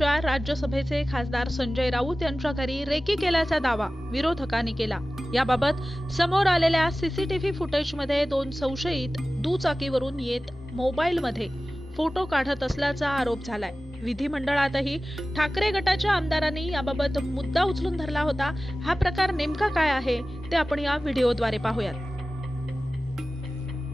भाजपाच्या राज्यसभेचे खासदार संजय राऊत यांच्या घरी रेकी केल्याचा दावा विरोधकांनी केला. याबाबत समोर आलेल्या सीसीटीव्ही फुटेजमध्ये दोन संशयित दुचाकीवरून येत मोबाईलमध्ये फोटो काढत असल्याचा आरोप झालाय. विधिमंडळातही ठाकरे गटाच्या आमदारांनी याबाबत मुद्दा उचलून धरला होता. हा प्रकार नेमका काय आहे ते आपण या व्हिडिओद्वारे पाहूयात.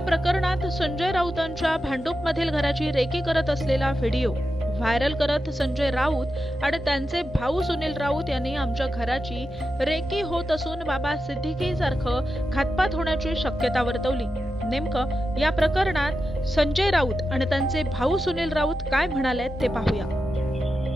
या प्रकरणात संजय राऊतांच्या भांडूपमधील घराची रेकी करत असलेला व्हिडिओ व्हायरल करत संजय राऊत आणि त्यांचे भाऊ सुनील राऊत यांनी आमच्या घराची रेकी होत असून बाबा सिद्दीकी सारखं घातपात होण्याची शक्यता वर्तवली. नेमकं या प्रकरणात संजय राऊत आणि त्यांचे भाऊ सुनील राऊत काय म्हणाले ते पाहूया.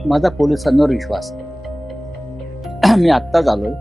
माझा पोलिसांवर विश्वास मी आत्ताच आलोय.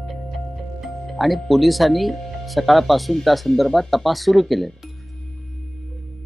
आणि पोलिसांनी सकाळपासून त्या संदर्भात तपास सुरू केलेला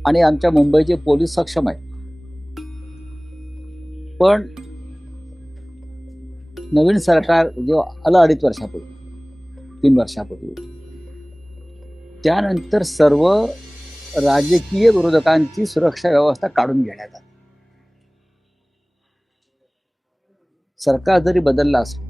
आणि आमच्या मुंबईचे पोलीस सक्षम आहेत. पण नवीन सरकार जेव्हा आलं अडीच वर्षापूर्वी तीन वर्षापूर्वी त्यानंतर सर्व राजकीय विरोधकांची सुरक्षा व्यवस्था काढून घेण्यात आली. सरकार जरी बदललं असलं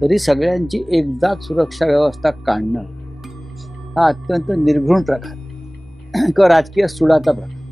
तरी सगळ्यांची एकदाच सुरक्षा व्यवस्था काढणं हा अत्यंत निर्घृण प्रकार किंवा राजकीय सुडाचा प्रकार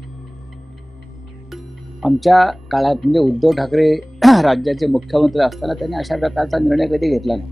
आमच्या काळात म्हणजे उद्धव ठाकरे राज्याचे मुख्यमंत्री असताना त्यांनी अशा प्रकारचा निर्णय कधी घेतला नाही.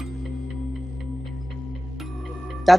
त्यात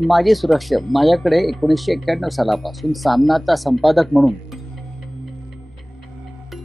माझी सुरक्षा माझ्याकडे एकोणीसशे एक्क्याण्णव सालापासून सामनाचा संपादक म्हणून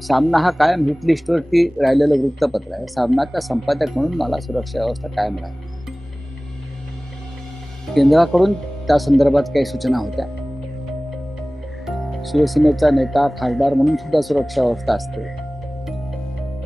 सामना हा कायम हिट लिस्टवरती राहिलेलं वृत्तपत्र आहे. सामनाचा संपादक म्हणून मला सुरक्षा व्यवस्था कायम राहिली. केंद्राकडून त्या संदर्भात काही सूचना होत्या. शिवसेनेचा नेता खासदार म्हणून सुद्धा सुरक्षा व्यवस्था असते.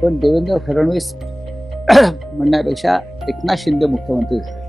पण देवेंद्र फडणवीस म्हणण्यापेक्षा एकनाथ शिंदे मुख्यमंत्री झाले.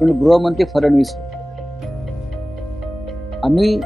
पण गृहमंत्री फडणवीस आम्ही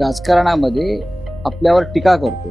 राजकारणामध्ये आपल्यावर टीका करतो.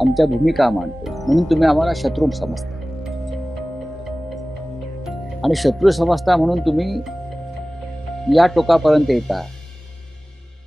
आमच्या भूमिका मांडतो. म्हणून तुम्ही आम्हाला शत्रू समजता. आणि शत्रू समजता म्हणून तुम्ही या टोकापर्यंत येता.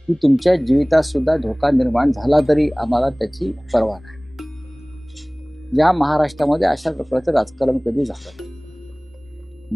की तुमच्या जीवितात सुद्धा धोका निर्माण झाला तरी आम्हाला त्याची पर्वा नाही. या महाराष्ट्रामध्ये अशा प्रकारचं राजकारण कधी झालं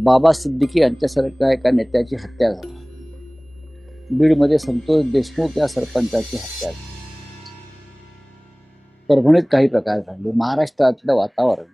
बाबा सिद्दीकी यांच्यासारख्या एका नेत्याची हत्या झाली. बीडमध्ये संतोष देशमुख या सरपंचाची हत्या झाली. परभणीत काही प्रकार घडले. महाराष्ट्रातलं वातावरण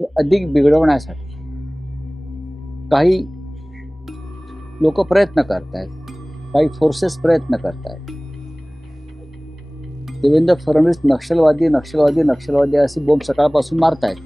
हे अधिक बिघडवण्यासाठी काही लोक प्रयत्न करतायत. काही फोर्सेस प्रयत्न करतायत. देवेंद्र फडणवीस नक्षलवादी नक्षलवादी नक्षलवादी असे बोंब सकाळपासून मारतायत.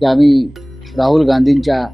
की आम्ही राहुल गांधींच्या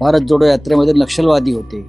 भारत जोडो यात्रेमध्ये नक्षलवादी होते.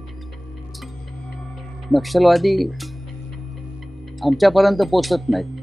नक्षलवादी आमच्यापर्यंत पोचत नाहीत.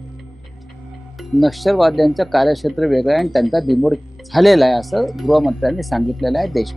नक्षलवाद्यांचं कार्यक्षेत्र वेगळं आहे आणि त्यांचा बिमोड झालेला आहे असं गृहमंत्र्यांनी सांगितलेलं आहे देश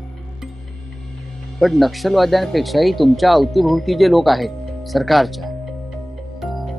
पण नक्षलवाद्यांपेक्षाही तुमच्या अवतीभोवती जे लोक आहेत सरकारच्या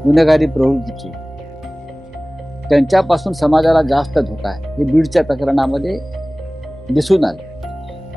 गुन्हेगारी प्रवृत्तीचे त्यांच्यापासून समाजाला जास्त धोका आहे. हे बीडच्या प्रकरणामध्ये दिसून आले.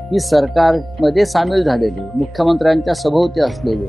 की सरकारमध्ये सामील झालेले मुख्यमंत्र्यांच्या सभोवती असलेले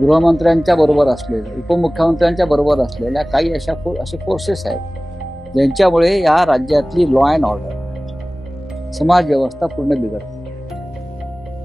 गृहमंत्र्यांच्या बरोबर असलेले उपमुख्यमंत्र्यांच्या बरोबर असलेल्या काही अशा फो असे फोर्सेस आहेत ज्यांच्यामुळे या राज्यातली लॉ अँड ऑर्डर समाज व्यवस्था पूर्ण बिघडते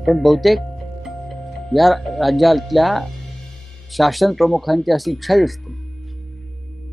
पण बहुतेक या राज्यातल्या शासन प्रमुखांची अशी इच्छा दिसते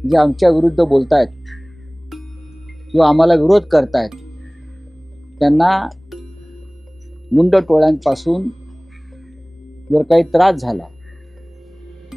जे आमच्या विरुद्ध बोलतायत किंवा आम्हाला विरोध करतायत त्यांना मुंड टोळ्यांपासून जर काही त्रास झाला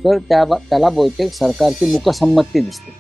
तर त्या त्याला बहुतेक सरकारची मुकसंमती दिसते.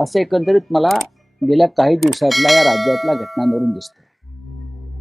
असं एकंदरीत मला गेल्या काही दिवसातल्या या राज्यातल्या घटनांवरून दिसतं.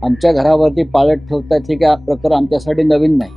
आमच्या घरावरती पाळत ठेवतात हे काय प्रकार आमच्यासाठी नवीन नाही.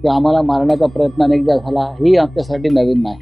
किंवा आम्हाला मारण्याचा प्रयत्न अनेकदा झाला ही आमच्यासाठी नवीन नाही.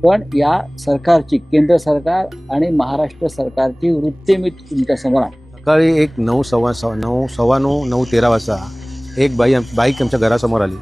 पण या सरकारची केंद्र सरकार आणि महाराष्ट्र सरकारची वृत्ती मी तुमच्यासमोर आहे. सकाळी एक नऊ सव्वा सव्वा नऊ सव्वा नऊ नऊ तेरा वाजता एक बाई आम- बाईक आमच्या घरासमोर आली.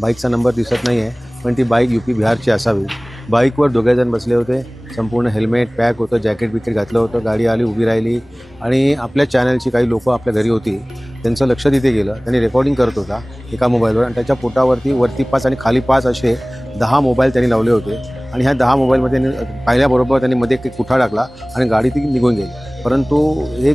बाईकचा नंबर दिसत नाही आहे पण ती बाईक यू पी बिहारची असावी. बाईकवर दोघेजण बसले होते. संपूर्ण हेल्मेट पॅक होतं जॅकेट बिकेट घातलं होतं. गाडी आली उभी राहिली. आणि आपल्या चॅनलची काही लोकं आपल्या घरी होती. त्यांचं लक्ष तिथे गेलं. त्यांनी रेकॉर्डिंग करत होता एका मोबाईलवर आणि त्याच्या पोटावरती वरती पाच आणि खाली पाच असे दहा मोबाईल त्यांनी लावले होते. आणि ह्या दहा मोबाईलमध्ये त्यांनी पाहिल्याबरोबर त्यांनी मध्ये एक कुठा टाकला आणि गाडी ती निघून गेली. परंतु हे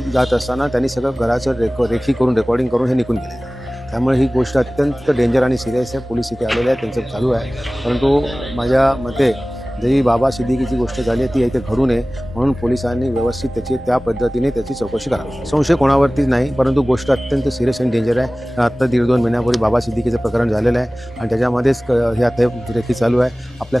जात असताना त्यांनी सगळं घराचं रेक रेखी करून रेकॉर्डिंग करून हे निघून गेले. त्यामुळे ही गोष्ट अत्यंत डेंजर आणि सिरियस आहे. पोलीस इथे आलेले आहेत त्यांचं चालू आहे. परंतु माझ्या मते जी बाबा सिद्दीकीची गोष्ट झाली आहे ती इथे घडू नये म्हणून पोलिसांनी व्यवस्थित त्याची त्या पद्धतीने त्याची चौकशी करावी संशय कोणावरतीच नाही परंतु गोष्ट अत्यंत सिरियस आणि डेंजर आहे. आत्ता दीड दोन महिन्यापूर्वी बाबा सिद्दीकीचं प्रकरण झालेलं आहे आणि त्याच्यामध्येच क- हे आता रेखी चालू आहे. आपल्या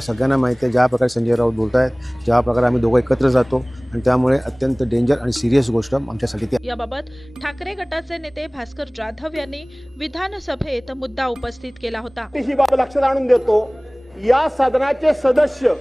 सगळ्यांना माहिती आहे ज्या प्रकारे संजय राऊत बोलत आहेत ज्या प्रकारे आम्ही दोघं एकत्र जातो आणि त्यामुळे अत्यंत डेंजर आणि सिरियस गोष्ट आमच्यासाठी ती याबाबत ठाकरे गटाचे नेते भास्कर जाधव यांनी विधानसभेत मुद्दा उपस्थित केला होता. ही बाब लक्षात आणून देतो. या सदनाचे सदस्य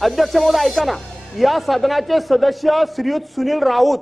अध्यक्ष महोदय ऐका ना. या सदनाचे सदस्य श्रीयुत सुनील राऊत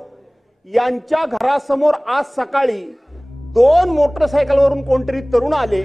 यांच्या घरासमोर आज सकाळी दोन मोटरसायकलवरून कोणतरी तरुण आले.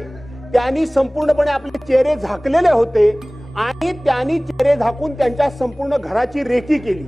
त्यांनी संपूर्णपणे आपले चेहरे झाकलेले होते आणि त्यांनी चेहरे झाकून त्यांच्या संपूर्ण घराची रेकी केली.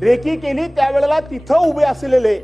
रेकी केली त्यावेळेला तिथं उभे असलेले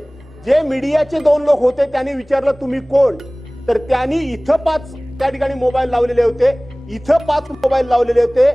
जे मीडियाचे दोन लोक होते त्यांनी विचारलं तुम्ही कोण? तर त्यांनी इथं पाच त्या ठिकाणी मोबाईल लावलेले होते. इथं पाच मोबाईल लावलेले होते.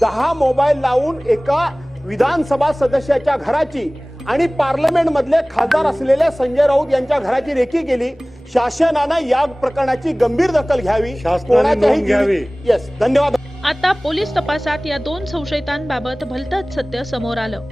दहा मोबाईल लावून एका विधानसभा सदस्याच्या घराची आणि पार्लमेंट मधले खासदार असलेल्या संजय राऊत यांच्या घराची रेकी केली. शासनानं या प्रकरणाची गंभीर दखल घ्यावी. घ्यावी. येस धन्यवाद. आता पोलीस तपासात या दोन संशयितांबाबत भलतंच सत्य समोर आलं.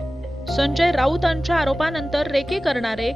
संजय राऊतांच्या आरोपानंतर रेकी करणारे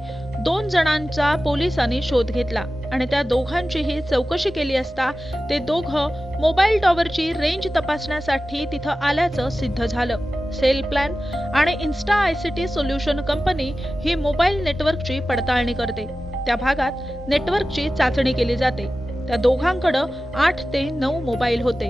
दोन जणांचा पोलिसांनी शोध घेतला आणि त्या दोघांचीही चौकशी केली असता ते दोघं मोबाईल टॉवरची रेंज तपासण्यासाठी तिथं आल्याचं सिद्ध झालं. सेल प्लॅन आणि इन्स्टा आयसीटी सोल्युशन कंपनी ही मोबाईल नेटवर्कची पडताळणी करते. त्या भागात नेटवर्कची चाचणी केली जाते. त्या दोघांकडं आठ ते नऊ मोबाईल होते.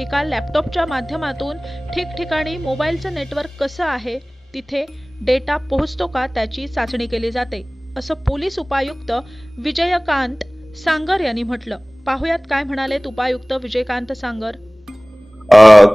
एका लॅपटॉपच्या माध्यमातून ठिकठिकाणी मोबाईलचं नेटवर्क कसं आहे तिथे डेटा पोहोचतो का त्याची चाचणी केली जाते असं पोलीस उपायुक्त विजयकांत सांगर यांनी म्हटलं. पाहुयात काय म्हणालेत उपायुक्त विजयकांत सांगर.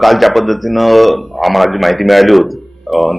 काल ज्या पद्धतीनं आम्हाला जी माहिती मिळाली होती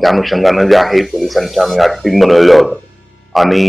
त्या अनुषंगानं जे आहे पोलिसांच्या आम्ही आठ टीम बनवलेल्या होत्या आणि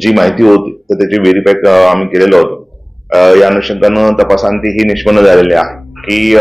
जी माहिती होती तर त्याची व्हेरीफाय आम्ही केलेलं होतं. या अनुषंगानं तपासांती ही निष्पन्न झालेली आहे की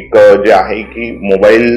एक जे आहे की मोबाईल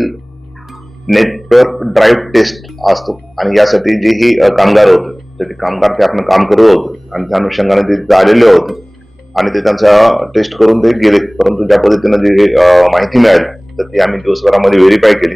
नेटवर्क ड्राईव्ह टेस्ट असतो. आणि यासाठी जे ही कामगार होते तर ते कामगार ते आपण काम करत होते. आणि त्या अनुषंगाने ते आलेले होते आणि ते त्यांचा टेस्ट करून ते गेले. परंतु ज्या पद्धतीनं जे माहिती मिळाली तर ती आम्ही दिवसभरामध्ये व्हेरीफाय केली.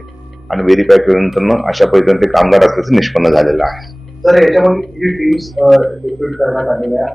आणि व्हेरीफाय केल्यानंतर अशा पद्धतीने ते कामगार असल्याचं निष्पन्न झालेलं आहे. तर याच्यामध्ये टीम्स करण्यात आलेल्या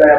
काय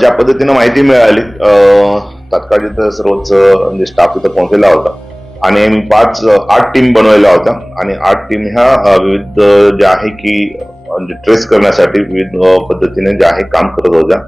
ज्या पद्धतीनं माहिती मिळाली तात्काळ तिथं सर्वच म्हणजे स्टाफ तिथं पोहोचलेला होता. आणि आम्ही पाच आठ टीम बनवलेल्या होत्या. आणि आठ टीम ह्या विविध ज्या आहे की म्हणजे ट्रेस करण्यासाठी विविध पद्धतीने ज्या आहे काम करत होत्या.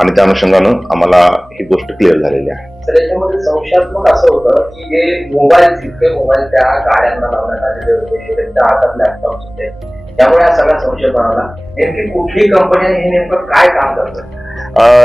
आणि त्या अनुषंगानं आम्हाला ही गोष्ट क्लिअर झालेली आहे. तर याच्यामध्ये संशयात्मक असं होतं की हे मोबाईल जितके मोबाईल त्या गाड्यांना लावण्यात आलेले होते त्यांच्या हातात लॅपटॉप होते. त्यामुळे हा सगळा संशय बनवला. नेमकी कुठली कंपनी हे नेमकं काय काम करतं?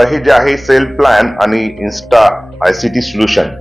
हे जे आहे सेल प्लॅन आणि इन्स्टा आयसीटी सोल्युशन.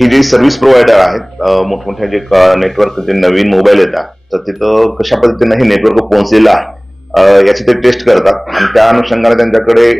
ही जी सर्व्हिस प्रोव्हायडर आहेत मोठमोठ्या जे नेटवर्क जे नवीन मोबाईल येतात तर तिथं कशा पद्धतीनं हे नेटवर्क पोहोचलेलं आहे याची ते टेस्ट करतात आणि त्या अनुषंगाने त्यांच्याकडे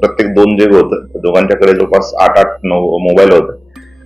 प्रत्येक दोन जे होतं दोघांच्याकडे जवळपास आठ आठ नऊ मोबाईल होते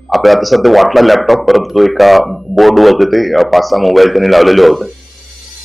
आपल्याला तसं ते वाटला लॅपटॉप परंतु एका बोर्डवर ते पाच सहा मोबाईल त्यांनी लावलेले होते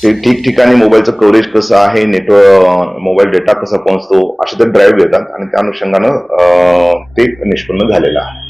ते ठिकठिकाणी मोबाईलचं कव्हरेज कसं आहे नेटवर्क मोबाईल डेटा कसा पोहोचतो असे ते ड्राईव्ह घेतात आणि त्या अनुषंगानं ते निष्पन्न झालेलं आहे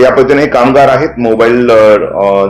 या पद्धतीने कामगार आहेत. मोबाईल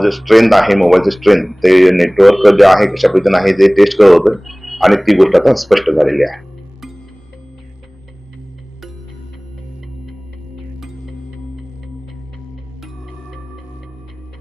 जे स्ट्रेंथ आहे मोबाईलचे स्ट्रेंथ ते नेटवर्क जे आहे कशा पद्धतीने आहे ते टेस्ट करत होतं. आणि ती गोष्ट आता स्पष्ट झालेली आहे.